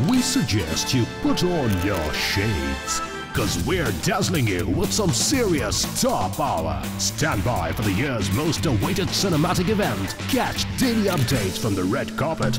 we suggest you put on your shades. Cause we're dazzling you with some serious star power. Stand by for the year's most awaited cinematic event. Catch daily updates from the red carpet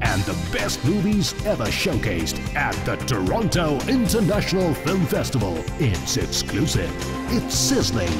and the best movies ever showcased at the Toronto International Film Festival. It's exclusive. It's sizzling.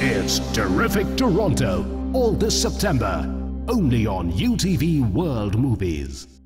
It's Terrific Toronto. All this September. Only on UTV World Movies.